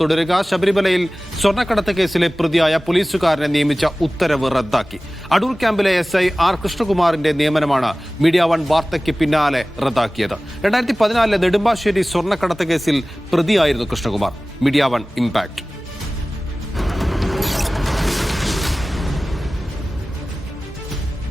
തുടരുക. ശബരിമലയിൽ സ്വർണക്കടത്ത് കേസിലെ പ്രതിയായ പോലീസുകാരനെ നിയമിച്ച ഉത്തരവ് റദ്ദാക്കി. അടൂർ ക്യാമ്പിലെ എസ് ഐ ആർ കൃഷ്ണകുമാറിന്റെ നിയമനമാണ് മീഡിയ വൺ വാർത്തയ്ക്ക് പിന്നാലെ റദ്ദാക്കിയത്. രണ്ടായിരത്തി പതിനാലിലെ നെടുമ്പാശ്ശേരി സ്വർണക്കടത്ത് കേസിൽ പ്രതിയായിരുന്നു Krishnakumar. Media One impact.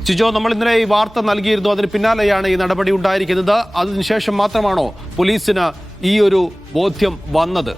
Chijo നമ്മൾ ഇന്നലെ ഈ വാർത്ത നൽകിയിരുന്നു. അതിന് പിന്നാലെയാണ് ഈ നടപടി ഉണ്ടായിരിക്കുന്നത്. അതിനുശേഷം മാത്രമാണോ പോലീസിന് ഈ ഒരു ബോധ്യം വന്നത്?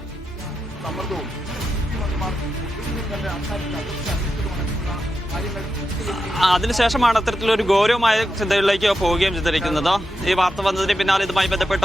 അതിനുശേഷമാണ് അത്തരത്തിലൊരു ഗൗരവമായ ചിന്തകളിലേക്ക് പോവുകയും ചെയ്തിരിക്കുന്നത് ഈ വാർത്ത വന്നതിന് പിന്നാലെ ഇതുമായി ബന്ധപ്പെട്ട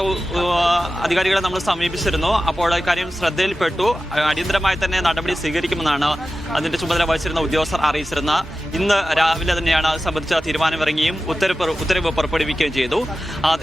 അധികാരികളെ നമ്മൾ സമീപിച്ചിരുന്നു. അപ്പോൾ ഇക്കാര്യം ശ്രദ്ധയിൽപ്പെട്ടു. അടിയന്തരമായി തന്നെ നടപടി സ്വീകരിക്കുമെന്നാണ് അതിന്റെ ചുമതല വഹിച്ചിരുന്ന ഉദ്യോഗസ്ഥർ അറിയിച്ചിരുന്ന ഇന്ന് രാവിലെ തന്നെയാണ് അത് സംബന്ധിച്ച തീരുമാനമിറങ്ങിയും ഉത്തരവ് ഉത്തരവ് പുറപ്പെടുവിക്കുകയും ചെയ്തു.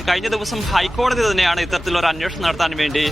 കഴിഞ്ഞ ദിവസം ഹൈക്കോടതി തന്നെയാണ് ഇത്തരത്തിലൊരു അന്വേഷണം നടത്താൻ വേണ്ടി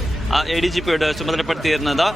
എ ഡി ജി പിയോട് ചുമതലപ്പെടുത്തിയിരുന്നത്.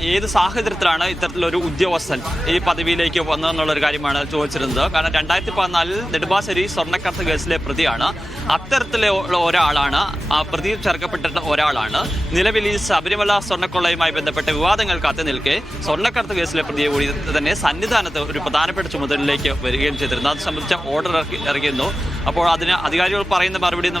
ഏത് സാഹചര്യത്തിലാണ് ഇത്തരത്തിലൊരു ഉദ്യോഗസ്ഥൻ ഈ പദവിയിലേക്ക് വന്നതെന്നുള്ളൊരു കാര്യമാണ് ചോദിച്ചിരുന്നത്. കാരണം രണ്ടായിരത്തി പതിനാലിൽ നെടുമ്പാശ്ശേരി സ്വർണക്കടത്ത് കേസിലെ പ്രതിയാണ്. അത്തരത്തിലെ ഒരാളാണ് ആ പ്രതിയിൽ ചേർക്കപ്പെട്ടിട്ട ഒരാളാണ്. നിലവിൽ ഈ ശബരിമല സ്വർണക്കൊള്ളയുമായി ബന്ധപ്പെട്ട വിവാദങ്ങൾ കാത്തു നിൽക്കെ സ്വർണക്കടത്ത് കേസിലെ പ്രതിയെ കൂടി തന്നെ സന്നിധാനത്ത് ഒരു പ്രധാനപ്പെട്ട ചുമതലയിലേക്ക് വരികയും ചെയ്തിരുന്നു. അത് സംബന്ധിച്ച ഓർഡർ ഇറക്കി ഇറങ്ങിയിരുന്നു അപ്പോൾ അതിന് അധികാരികൾ പറയുന്ന മറുപടി എന്ന്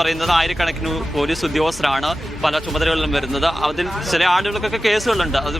പറയുന്നത് ആയിരക്കണക്കിന് പോലീസ് ഉദ്യോഗസ്ഥരാണ് പല ചുമതലകളിലും വരുന്നത്. അതിൽ ചില ആളുകൾക്കൊക്കെ കേസുകളുണ്ട്. അത്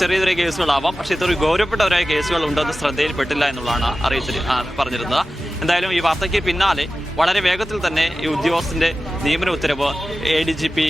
ചെറിയ ചെറിയ കേസുകളാവാം. പക്ഷേ ഇത്ര ഗൗരവപ്പെട്ടവരായ കേസുകൾ ഉണ്ടെന്ന് ശ്രദ്ധയിൽപ്പെട്ടില്ല എന്നുള്ളതാണ് അറിയിച്ചത് പറഞ്ഞിരുന്നത്. എന്തായാലും ഈ വാർത്തയ്ക്ക് പിന്നാലെ വളരെ വേഗത്തിൽ തന്നെ ഈ ഉദ്യോഗസ്ഥന്റെ നിയമന ഉത്തരവ് A D G P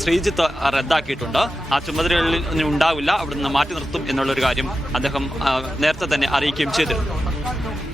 Sreejith റദ്ദാക്കിയിട്ടുണ്ട്. ആ ചുമതലകളിൽ ഉണ്ടാവില്ല. അവിടെ നിന്ന് മാറ്റി നിർത്തും എന്നുള്ളൊരു കാര്യം അദ്ദേഹം നേരത്തെ തന്നെ അറിയിക്കുകയും ചെയ്തിരുന്നു.